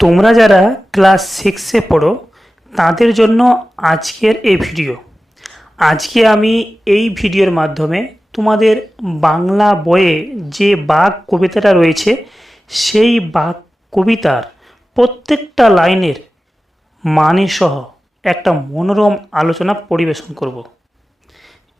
তোমরা যারা ক্লাস সিক্সে পড়ো, তাদের জন্য আজকের এই ভিডিও। আজকে আমি এই ভিডিওর মাধ্যমে তোমাদের বাংলা বইয়ে যে বাঘ কবিতাটা রয়েছে, সেই বাঘ কবিতার প্রত্যেকটা লাইনের মানে সহ একটা মনোরম আলোচনা পরিবেশন করব।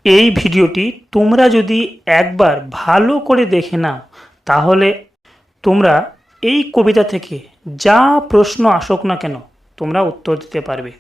এই ভিডিওটি তোমরা যদি একবার ভালো করে দেখে নাও, তাহলে তোমরা এই কবিতা থেকে যা প্রশ্ন আসুক না কেন, তোমরা উত্তর দিতে পারবে।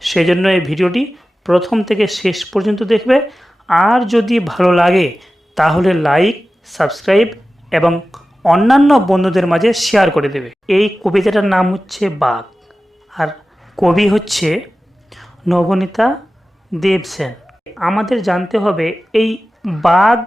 সেজন্য এই ভিডিওটি প্রথম থেকে শেষ পর্যন্ত দেখবে। আর যদি ভালো লাগে, তাহলে লাইক, সাবস্ক্রাইব এবং অন্যান্য বন্ধুদের মাঝে শেয়ার করে দেবে। এই কবিতাটার নাম হচ্ছে বাঘ। আর কবি হচ্ছে নবনীতা দেবসেন। আমাদের জানতে হবে এই বাঘ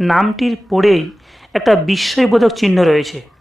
নামটির পরেই একটা বিস্ময়বোধক চিহ্ন রয়েছে।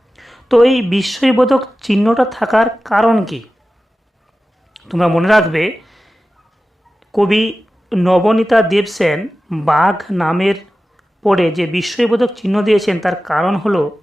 তো এই বিস্ময়বোধক চিহ্নটা থাকার কারণ কি? তোমরা মনে রাখবে, কবি নবনীতা দেবসেন বাঘ নামের পরে যে বিস্ময়বোধক চিহ্ন দিয়েছেন, তার কারণ হলো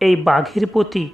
এই বাঘের প্রতি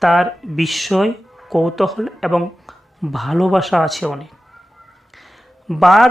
তার বিস্ময়, কৌতূহল এবং ভালোবাসা আছে অনেক। বাঘ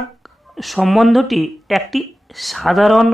সম্বন্ধটি একটি সাধারণ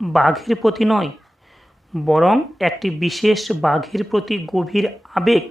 বাঘের প্রতি নয় বরং একটি বিশেষ বাঘের প্রতি গভীর আবেগ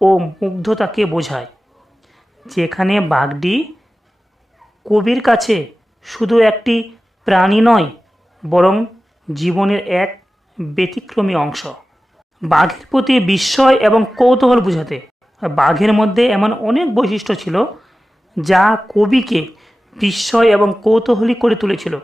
ও মুগ্ধতাকে বোঝায়, যেখানে বাঘটি কবির কাছে শুধু একটি প্রাণী নয়, বরং জীবনের এক ব্যতিক্রমী অংশ। বাঘের প্রতি বিস্ময় এবং কৌতূহল বোঝাতে বাঘের মধ্যে এমন অনেক বৈশিষ্ট্য ছিল, যা কবিকে বিস্ময় এবং কৌতূহলী করে তুলেছিল।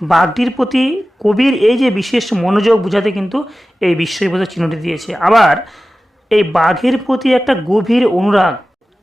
বাঘটির প্রতি কবির এই যে বিশেষ মনোযোগ বোঝাতে কিন্তু এই বিস্ময়বোধক চিহ্নটি দিয়েছে। আবার এই বাঘের প্রতি একটা গভীর অনুরাগ,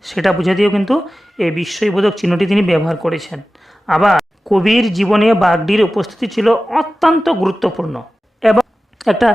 সেটা বোঝাতেও কিন্তু এই বিস্ময়বোধক চিহ্নটি তিনি ব্যবহার করেছেন। আবার কবির জীবনে বাঘটির উপস্থিতি ছিল অত্যন্ত গুরুত্বপূর্ণ এবং একটা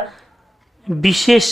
বিশেষ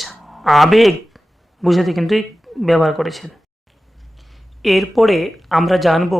আবেগ বোঝাতে কিন্তু ব্যবহার করেছেন। এরপরে আমরা জানব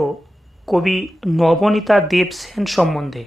কবি নবনীতা দেবসেন সম্বন্ধে।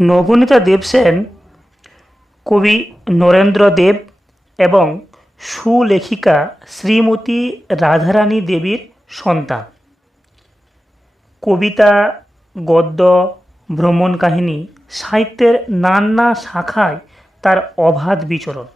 নবনীতা দেবসেন কবি নরেন্দ্র দেব এবং সুলেখিকা শ্রীমতী রাধারানী দেবীর সন্তান। কবিতা, গদ্য, ভ্রমণ কাহিনী, সাহিত্যের নানা শাখায় তার অবাধ বিচরণ।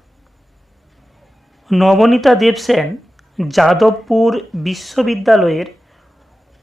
নবনীতা দেবসেন যাদবপুর বিশ্ববিদ্যালয়ের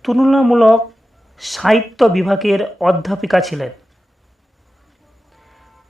তুলনামূলক সাহিত্য বিভাগের অধ্যাপিকা ছিলেন।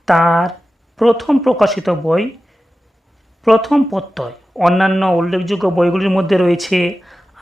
তার প্রথম প্রকাশিত বই প্রথম প্রত্যয়। অন্যান্য উল্লেখযোগ্য বইগুলির মধ্যে রয়েছে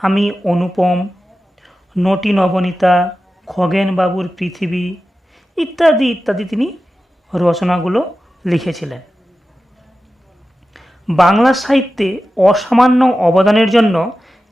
আমি অনুপম, নটি নবনীতা খগেনবাবুর পৃথিবী ইত্যাদি ইত্যাদি তিনি রচনাগুলো লিখেছিলেন। বাংলা সাহিত্যে অসামান্য অবদানের জন্য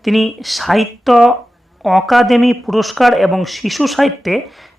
তিনি সাহিত্য অকাদেমি পুরস্কার এবং শিশু সাহিত্যে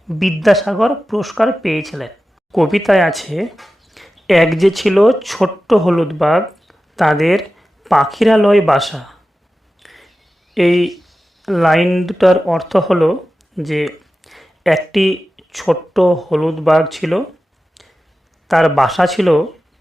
বিদ্যাসাগর পুরস্কার পেয়েছিলেন। কবিতায় আছে, এক যে ছিল ছোট্ট হলুদ বাঘ, তাদের পাখিরালয় বাসা। এই লাইন দুটার অর্থ হলো যে, একটি ছোট্ট হলুদ বাঘ ছিল, তার বাসা ছিল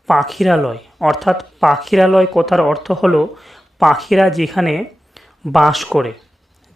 পাখিরালয় অর্থাৎ পাখিরালয় কথার অর্থ হলো পাখিরা যেখানে বাস করে,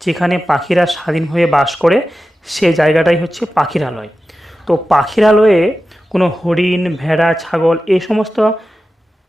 যেখানে পাখিরা স্বাধীন হয়ে বাস করে, সে জায়গাটাই হচ্ছে পাখিরালয় তো পাখিরালয়ে কোনো হরিণ, ভেড়া, ছাগল এই সমস্ত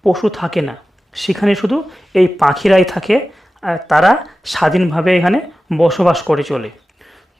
পশু থাকে না। সেখানে শুধু এই পাখিরাই থাকে, আর তারা স্বাধীনভাবে এখানে বসবাস করে চলে।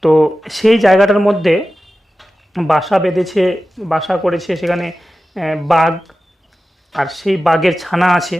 তো সেই জায়গাটার মধ্যে বাসা বেঁধেছে, বাসা করেছে সেখানে বাঘ, আর সেই বাঘের ছানা আছে।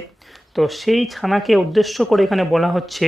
তো সেই ছানাকে উদ্দেশ্য করে এখানে বলা হচ্ছে,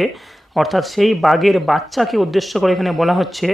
অর্থাৎ সেই বাঘের বাচ্চাকে উদ্দেশ্য করে এখানে বলা হচ্ছে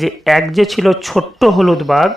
যে, এক যে ছিল ছোট্ট হলুদ বাঘ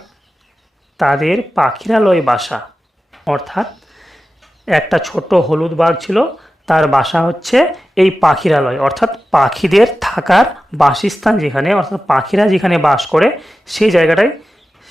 তাদের পাখিরালয় বাসা। অর্থাৎ একটা ছোট হলুদ বাঘ ছিল, তার বাসা হচ্ছে এই পাখিরালয়। অর্থাৎ পাখিদের থাকার বাসস্থান যেখানে, অর্থাৎ পাখিরা যেখানে বাস করে, সেই জায়গাটায়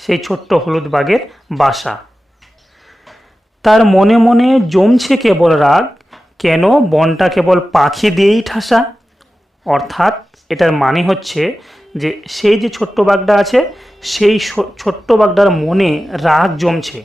সেই ছোট্ট হলুদ বাঘের বাসা। তার মনে মনে জমছে কেবল রাগ, কেন বনটা কেবল পাখি দিয়েই ঠাসা? অর্থাৎ এটার মানে হচ্ছে যে সেই যে ছোট্ট বাঘটা আছে, সেই ছোট্ট বাঘটার মনে রাগ জমছে।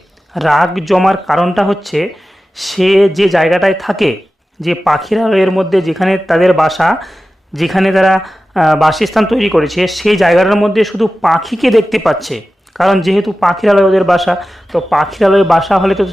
রাগ জমার কারণটা হচ্ছে, সে যে জায়গাটায় থাকে, যে পাখিরালয়ের মধ্যে যেখানে তাদের বাসা, যেখানে তারা বাসস্থান তৈরি করেছে, সেই জায়গাটার মধ্যে শুধু পাখিকে দেখতে পাচ্ছে। কারণ যেহেতু পাখিরালয় ওদের বাসা, তো পাখিরালয়ের বাসা হলে তো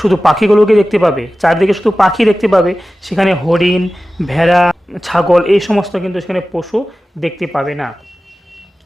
শুধু পাখিগুলোকে দেখতে পাবে। চারদিকে শুধু পাখি দেখতে পাবে। সেখানে হরিণ, ভেড়া, ছাগল, এই সমস্ত কিন্তু সেখানে পশু দেখতে পাবে না।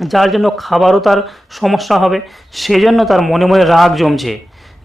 যার জন্য খাবারও তার সমস্যা হবে, সেজন্য তার মনে মনে রাগ জমছে।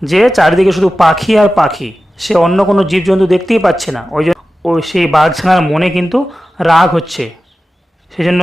যে চারিদিকে শুধু পাখি আর পাখি, সে অন্য কোনো জীবজন্তু দেখতেই পাচ্ছে না। ওই জন্য ওই সেই বাঘছানার মনে কিন্তু রাগ হচ্ছে। সেজন্য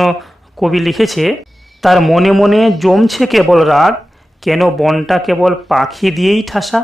কবি লিখেছে, তার মনে মনে জমছে কেবল রাগ, কেন বনটা কেবল পাখি দিয়েই ঠাসা?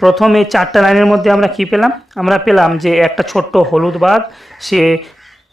প্রথম এই চারটা লাইনের মধ্যে আমরা কি পেলাম? আমরা পেলাম যে একটা ছোট্ট হলুদ বাঘ, সে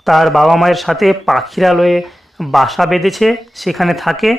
তার বাবা মায়ের সাথে পাখিরালয়ে বাসা বেঁধেছে, সেখানে থাকে।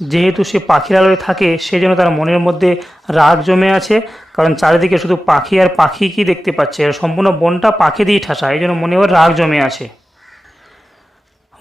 যেহেতু সে পাখিরালয়ে থাকে, সেজন্য তার মনের মধ্যে রাগ জমে আছে, কারণ চারিদিকে শুধু পাখি আর পাখি কি দেখতে পাচ্ছে। আর সম্পূর্ণ বনটা পাখি দিয়ে ঠাসা, এই জন্য মনে ওর রাগ জমে আছে।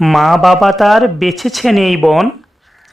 মা বাবা তার বেছেছেন এই বন,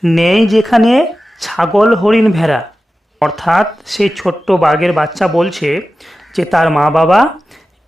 নেই যেখানে ছাগল হরিণ ভেড়া। অর্থাৎ সেই ছোট্ট বাঘের বাচ্চা বলছে যে, তার মা বাবা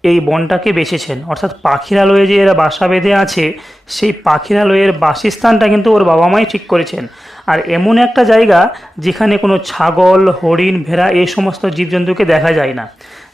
এই বনটাকে বেছেছেন। অর্থাৎ পাখিরালয়ে যে এরা বাসা বেঁধে আছে, সেই পাখিরালয়ের বাসস্থানটা কিন্তু ওর বাবা মাই ঠিক করেছেন। আর এমন একটা জায়গা যেখানে কোনো ছাগল, হরিণ, ভেড়া এই সমস্ত জীবজন্তুকে দেখা যায় না।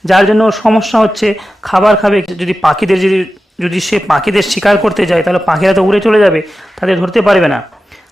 যার জন্য সমস্যা হচ্ছে, খাবার খাবে, যদি পাখিদের যদি যদি সে পাখিদের শিকার করতে যায়, তাহলে পাখিরা তো উড়ে চলে যাবে, তাদের ধরতে পারবে না।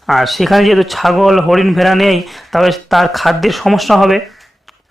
আর সেখানে যেহেতু ছাগল, হরিণ, ভেড়া নেই, তাহলে তার খাদ্যের সমস্যা হবে।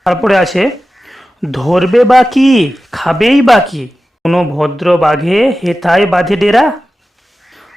তারপরে আছে ধরবে বা কি, খাবেই বা কি? কোনো ভদ্র বাঘে হেতায় বাঁধে ডেরা?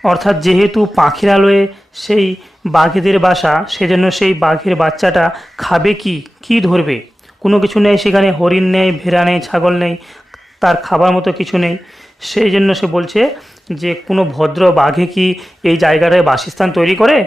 অর্থাৎ যেহেতু পাখিরালয়ে সেই বাঘেদের বাসা, সেজন্য সেই বাঘের বাচ্চাটা খাবে কি? কি ধরবে? কোনো কিছু নেই সেখানে, হরিণ নেই, ভেড়া নেই, ছাগল নেই, তার খাবার মতো কিছু নেই। সেই জন্য সে বলছে যে, কোনো ভদ্র বাঘে কি এই জায়গাটায় বাসস্থান তৈরি করে?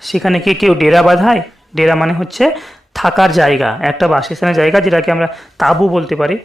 সেখানে কি কেউ ডেরা বাঁধায়? ডেরা মানে হচ্ছে থাকার জায়গা, একটা বাসস্থানের জায়গা যেটাকে আমরা তাঁবু বলতে পারি।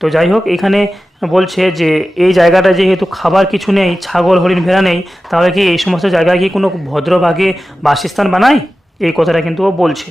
তো যাই হোক এখানে বলছে যে এই জায়গাটা যেহেতু খাবার কিছু নেই, ছাগল, হরিণ, ভেড়া নেই, তাহলে কি এই সমস্ত জায়গায় কি কোনো ভদ্রভাগে বাসস্থান বানায়? এই কথাটা কিন্তু ও বলছে।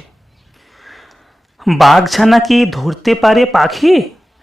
বাঘছানা কি ধরতে পারে পাখি?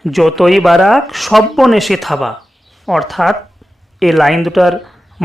যতই বারাক, সব্বনেশে থাবা। অর্থাৎ, এই লাইন দুটার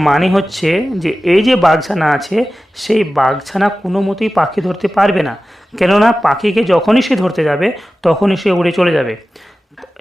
মানে হচ্ছে যে এই যে বাঘছানা আছে, সেই বাঘছানা কোনো মতেই পাখি ধরতে পারবে না। কেননা পাখিকে যখনই সে ধরতে যাবে, তখনই সে উড়ে চলে যাবে।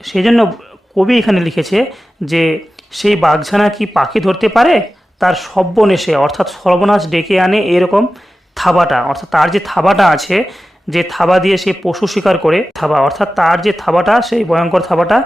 সেই জন্য কবি এখানে লিখেছে যে, সেই বাঘছানা কি পাখি ধরতে পারে? তার সব্বনেশে অর্থাৎ সর্বনাশ ডেকে আনে এরকম থাবাটা, অর্থাৎ তার যে থাবাটা আছে যে থাবা দিয়ে সে পশু শিকার করে থাবা, অর্থাৎ তার যে থাবাটা, সেই ভয়ঙ্কর থাবাটা,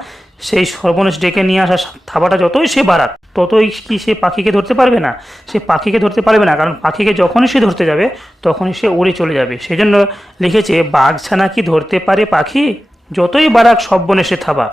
সেই সর্বনাশ ডেকে নিয়ে আসা থাবাটা যতই সে বাড়াক, ততই কি সে পাখিকে ধরতে পারবে না? সে পাখিকে ধরতে পারবে না, কারণ পাখিকে যখনই সে ধরতে যাবে, তখনই সে উড়ে চলে যাবে। সেই জন্য লিখেছে, বাঘছানা কি ধরতে পারে পাখি? যতই বাড়াক সব্বনেশে থাবা।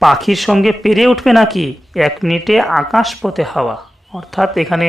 পাখির সঙ্গে পেরে উঠবে নাকি? এক মিনিটে আকাশ পথে হাওয়া। অর্থাৎ এখানে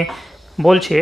বলছে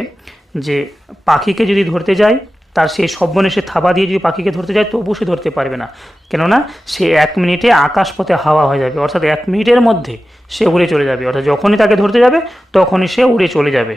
যে, পাখিকে যদি ধরতে যায় তার সেই সব্বনেশে থাবা দিয়ে যদি পাখিকে ধরতে যায় তবু সে ধরতে পারবে না। কেননা, সে এক মিনিটে আকাশ পথে হাওয়া হয়ে যাবে, অর্থাৎ এক মিনিটের মধ্যে সে উড়ে চলে যাবে। অর্থাৎ যখনই তাকে ধরতে যাবে, তখনই সে উড়ে চলে যাবে।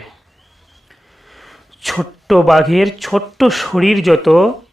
ছোট্ট বাঘের ছোট্ট শরীর যত,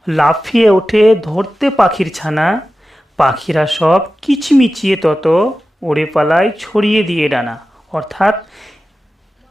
লাফিয়ে ওঠে ধরতে পাখির ছানা, পাখিরা সব কিচমিচিয়ে তত ওড়ে পালায় ছড়িয়ে দিয়ে ডানা। অর্থাৎ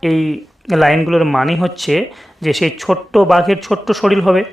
এই লাইনগুলোর মানে হচ্ছে যে সেই ছোট্ট বাঘের ছোট্ট শরীর হবে।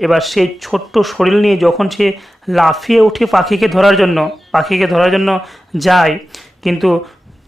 এবার সেই ছোট্ট শরীর নিয়ে যখন সে লাফিয়ে উঠে পাখিকে ধরার জন্য, পাখিকে ধরার জন্য যায়, কিন্তু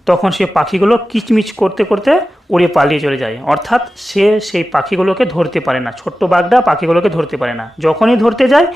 তখন সে পাখিগুলো কিচমিচ করতে করতে উড়ে পালিয়ে চলে যায়। অর্থাৎ সে সেই পাখিগুলোকে ধরতে পারে না। ছোট্ট বাঘটা পাখিগুলোকে ধরতে পারে না। যখনই ধরতে যায়,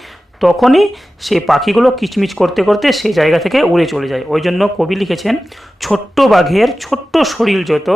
তখনই সেই পাখিগুলো কিচমিচ করতে করতে সেই জায়গা থেকে উড়ে চলে যায়। ওই জন্য কবি লিখেছেন, ছোট্ট বাঘের ছোট্ট শরীর যত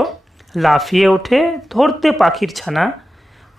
লাফিয়ে ওঠে ধরতে পাখির ছানা।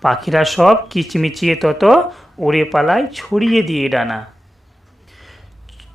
পাখিরা সব কিচমিচিয়ে তত উড়ে পালায় ছড়িয়ে দিয়ে ডানা।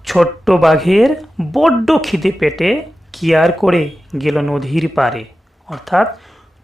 ছোট্ট বাঘের বড্ড খিদে পেটে কি আর করে গেল নদীর পারে অর্থাৎ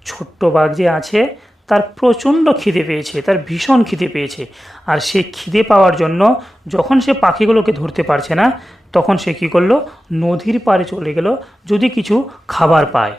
ছোট্ট বাঘ যে আছে, তার প্রচণ্ড খিদে পেয়েছে, তার ভীষণ খিদে পেয়েছে। আর সে খিদে পাওয়ার জন্য যখন সে পাখিগুলোকে ধরতে পারছে না, তখন সে কী করল? নদীর পাড়ে চলে গেল, যদি কিছু খাবার পায়।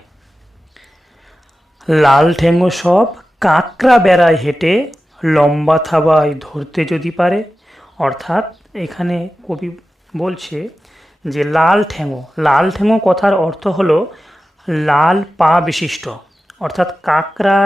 লাল ঠেঙ্গো সব কাঁকড়া বেড়ায় হেঁটে লম্বা থাবায় ধরতে যদি পারে। অর্থাৎ এখানে কবি বলছে যে লাল ঠেঙো লাল ঠেঙো কথার অর্থ হলো লাল পা বিশিষ্ট। অর্থাৎ কাঁকড়া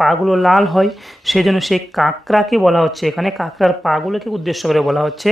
পাগুলো লাল হয় সেই জন্য সেই কাঁকড়াকে বলা হচ্ছে, এখানে কাঁকড়ার পাগুলোকে উদ্দেশ্য করে বলা হচ্ছে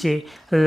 যে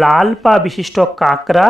লাল পা বিশিষ্ট কাঁকড়া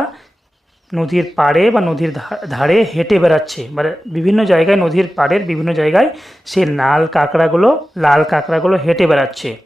নদীর পাড়ে বা নদীর ধারে হেঁটে বেড়াচ্ছে। মানে বিভিন্ন জায়গায় নদীর পাড়ের বিভিন্ন জায়গায় সে লাল কাঁকড়াগুলো লাল কাঁকড়াগুলো হেঁটে বেড়াচ্ছে।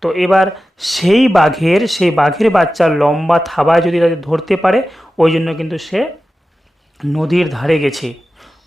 তো এবার সেই বাঘের সেই বাঘের বাচ্চার লম্বা থাবায় যদি ধরতে পারে, ওই জন্য কিন্তু সে নদীর ধারে গেছে।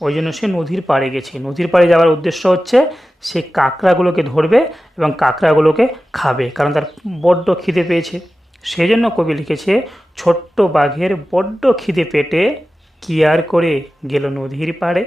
ওই জন্য সে নদীর পাড়ে গেছে। নদীর পাড়ে যাওয়ার উদ্দেশ্য হচ্ছে, সে কাঁকড়াগুলোকে ধরবে এবং কাঁকড়াগুলোকে খাবে। কারণ তার বড্ড খিদে পেয়েছে। সেই জন্য কবি লিখেছে, ছোট্ট বাঘের বড্ড খিদে পেটে কি আর করে গেল নদীর পাড়ে?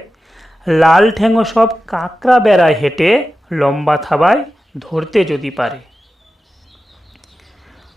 লাল ঠ্যাঙো সব কাঁকড়া বেড়ায় হেঁটে, লম্বা থাবায় ধরতে যদি পারে।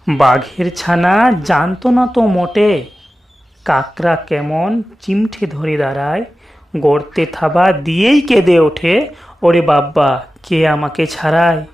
বাঘের ছানা জানতো না তো মোটে, কাকড়া কেমন চিমঠে ধরে দাঁড়ায়। গড়তে থাবা দিয়েই কেঁদে ওঠে, ওরে বাব্বা, কে আমাকে ছাড়ায়?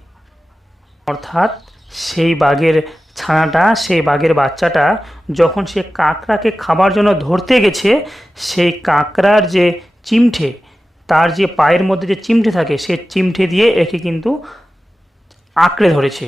অর্থাৎ সেই বাঘের ছানাটা, সেই বাঘের বাচ্চাটা যখন সে কাঁকড়াকে খাবার জন্য ধরতে গেছে, সেই কাঁকড়ার যে চিমঠে, তার যে পায়ের মধ্যে যে চিমঠে থাকে, সে চিমঠে দিয়ে একে কিন্তু আঁকড়ে ধরেছে।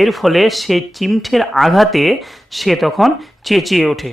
এর ফলে সেই চিমঠের আঘাতে সে তখন চেঁচিয়ে ওঠে।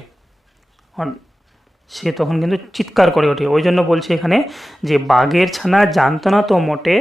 সে তখন কিন্তু চিৎকার করে ওঠে। ওই জন্য বলছে এখানে যে, বাঘের ছানা জানতো না তো মোটে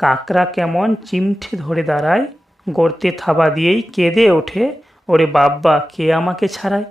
কাকড়া কেমন চিমঠে ধরে দাঁড়ায় গড়তে থাবা দিয়েই কেঁদে ওঠে, ওরে বাব্বা, কে আমাকে ছাড়ায়?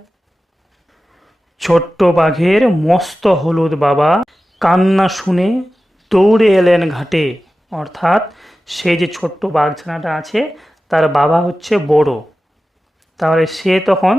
ছোট্ট বাঘের মস্ত হলুদ বাবা কান্না শুনে দৌড়ে এলেন ঘাটে। অর্থাৎ সে যে ছোট্ট বাঘছানাটা আছে, তার বাবা হচ্ছে বড়। তাহলে সে তখন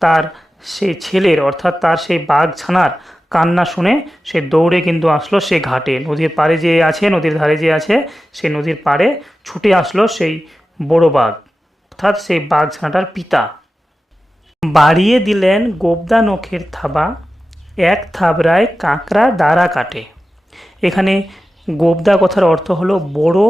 তার সেই ছেলের, অর্থাৎ তার সেই বাঘ ছানার কান্না শুনে সে দৌড়ে কিন্তু আসলো সে ঘাটে। নদীর পাড়ে যে আছে, নদীর ধারে যে আছে, সে নদীর পাড়ে ছুটে আসলো সেই বড় বাঘ, অর্থাৎ সেই বাঘ ছানাটার পিতা। বাড়িয়ে দিলেন গোবদা নখের থাবা, এক থাবড়ায় কাঁকড়া দাঁড়া কাটে। এখানে গোবদা কথার অর্থ হলো বড়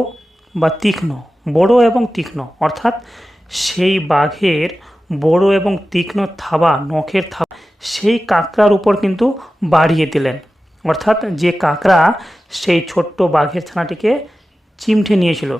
বা তীক্ষ্ণ, বড় এবং তীক্ষ্ণ, অর্থাৎ সেই বাঘের বড় এবং তীক্ষ্ণ থাবা, নখের থাবা, সেই কাঁকড়ার উপর কিন্তু বাড়িয়ে দিলেন। অর্থাৎ যে কাঁকড়া সেই ছোট্ট বাঘের ছানাটিকে চিমঠে নিয়েছিল।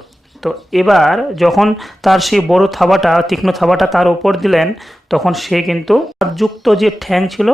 তো এবার যখন তার সেই বড় থাবাটা, তীক্ষ্ণ থাবাটা তার উপর দিলেন, তখন সে কিন্তু দাঁতযুক্ত যে ঠ্যাং ছিল,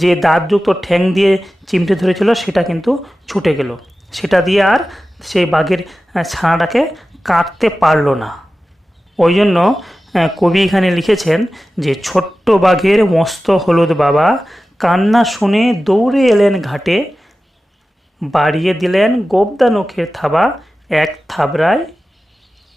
যে দাঁতযুক্ত ঠ্যাং দিয়ে চিমটে ধরেছিল, সেটা কিন্তু ছুটে গেল। সেটা দিয়ে আর সেই বাঘের ছানাটাকে কাটতে পারল না। ওই জন্য কবি এখানে লিখেছেন যে, ছোট্ট বাঘের মস্ত হলুদ বাবা কান্না শুনে দৌড়ে এলেন ঘাটে, বাড়িয়ে দিলেন গোবদা নখের থাবা এক থাবড়ায়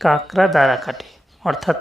কাকড়া দাঁড়া কাটে। অর্থাৎ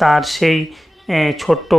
তার সেই ছোট্ট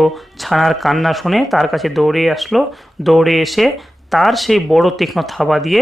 ছানার কান্না শুনে তার কাছে দৌড়ে আসলো। দৌড়ে এসে তার সেই বড় তীক্ষ্ণ থাবা দিয়ে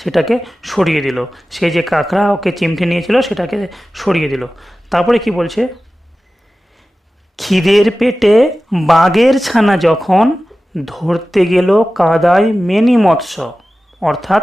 সেটাকে সরিয়ে দিল। সে যে কাঁকড়া ওকে চিমটে নিয়েছিল সেটাকে সরিয়ে দিল। তারপরে কি বলছে? খিদের পেটে বাঘের ছানা যখন ধরতে গেল কাদায় মেনি মৎস্য অর্থাৎ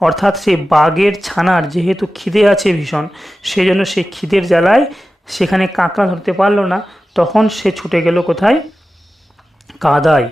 অর্থাৎ সেই বাঘের ছানার যেহেতু খিদে আছে ভীষণ, সেজন্য সেই খিদের জ্বালায় সেখানে কাঁকড়া ধরতে পারল না। তখন সে ছুটে গেল কোথায়? কাদায়।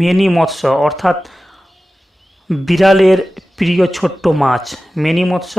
মেনি মৎস্য, অর্থাৎ বিড়ালের প্রিয় ছোট্ট মাছ। মেনি মৎস্য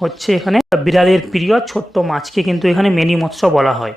হচ্ছে এখানে বিড়ালের প্রিয় ছোট্ট মাছকে কিন্তু এখানে মেনি মৎস্য বলা হয়।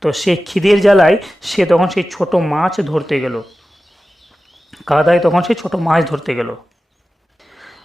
তো সে খিদের জ্বালায় সে তখন সেই ছোট মাছ ধরতে গেল। কাদায় তখন সে ছোট মাছ ধরতে গেল।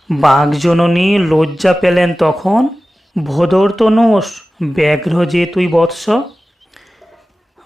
বাঘজননী লজ্জা পেলেন তখন। ভোদর তো নোস ব্যাঘ্র যে তুই বৎস।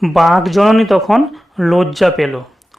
বাঘ জননী তখন লজ্জা পেল।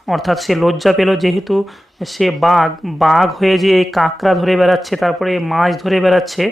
অর্থাৎ সে লজ্জা পেল যেহেতু সে বাঘ বাঘ হয়ে যে এই কাঁকড়া ধরে বেড়াচ্ছে, তারপরে মাছ ধরে বেড়াচ্ছে,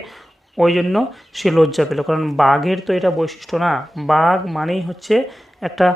ওই জন্য সে লজ্জা পেল। কারণ বাঘের তো এটা বৈশিষ্ট্য না। বাঘ মানেই হচ্ছে একটা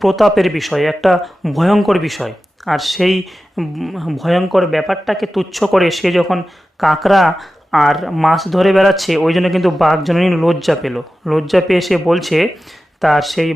প্রতাপের বিষয়, একটা ভয়ঙ্কর বিষয়। আর সেই ভয়ঙ্কর ব্যাপারটাকে তুচ্ছ করে সে যখন কাঁকড়া আর মাছ ধরে বেড়াচ্ছে, ওই জন্য কিন্তু বাঘ জননী লজ্জা পেল। লজ্জা পেয়ে সে বলছে, তার সেই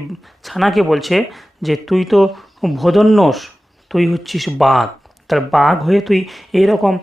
ছানাকে বলছে যে, তুই তো ভোদন্যস তুই হচ্ছিস বাঘ। তার বাঘ হয়ে তুই এইরকম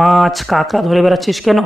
মাছ, কাঁকড়া ধরে বেড়াচ্ছিস কেন?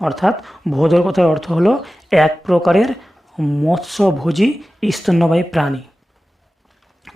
অর্থাৎ ভোদর কথার অর্থ হলো, এক প্রকারের মৎস্যভোজী স্তন্যবায়ী প্রাণী।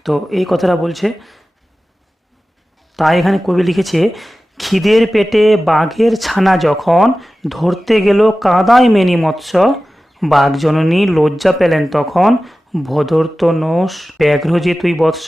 তো এই কথাটা বলছে। তাই এখানে কবি লিখেছে, খিদের পেটে বাঘের ছানা যখন ধরতে গেল কাদায় মেনি মৎস্য বাঘ জননী লজ্জা পেলেন তখন ভদর্ত নোষ ব্যাঘ্র যে তুই বৎস।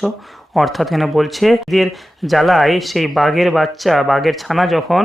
অর্থাৎ এখানে বলছে, খিদের জ্বালায় সেই বাঘের বাচ্চা, বাঘের ছানা যখন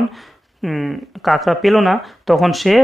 কাঁকড়া পেল না, তখন সে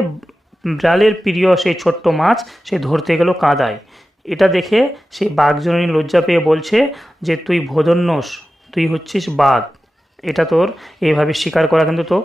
বিড়ালের প্রিয় সেই ছোট্ট মাছ, সে ধরতে গেল কাদায়। এটা দেখে সেই বাঘজননী লজ্জা পেয়ে বলছে যে, তুই ভোদন্যস, তুই হচ্ছিস বাঘ। এটা তোর এইভাবে স্বীকার করা কিন্তু তো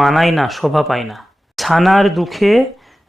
মানায় না, শোভা পায় না। ছানার দুঃখে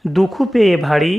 দুঃখ পেয়ে ভারী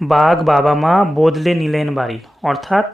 বাঘ বাবা মা বদলে নিলেন বাড়ি। অর্থাৎ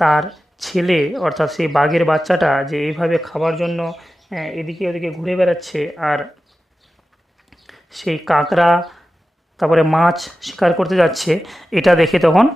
তার ছেলে, অর্থাৎ সেই বাঘের বাচ্চাটা যে এইভাবে খাবার জন্য এদিকে ওদিকে ঘুরে বেড়াচ্ছে আর সেই কাঁকড়া, তারপরে মাছ শিকার করতে যাচ্ছে, এটা দেখে তখন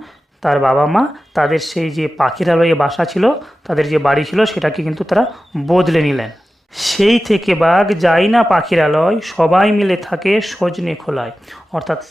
তার বাবা মা, তাদের সেই যে পাখিরালয়ে বাসা ছিল, তাদের যে বাড়ি ছিল, সেটাকে কিন্তু তারা বদলে নিলেন। সেই থেকে বাঘ যায় না পাখিরালয় সবাই মিলে থাকে সজনে খোলায়। অর্থাৎ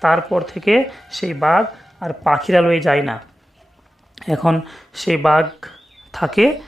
তারপর থেকে সেই বাঘ আর পাখিরালয়ে যায় না। এখন সেই বাঘ থাকে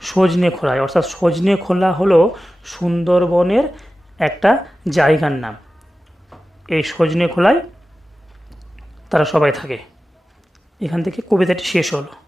সজনে খোলায়। অর্থাৎ সজনে খোলা হলো সুন্দরবনের একটা জায়গার নাম। এই সজনে খোলায় তারা সবাই থাকে। এখান থেকে কবিতাটি শেষ হলো।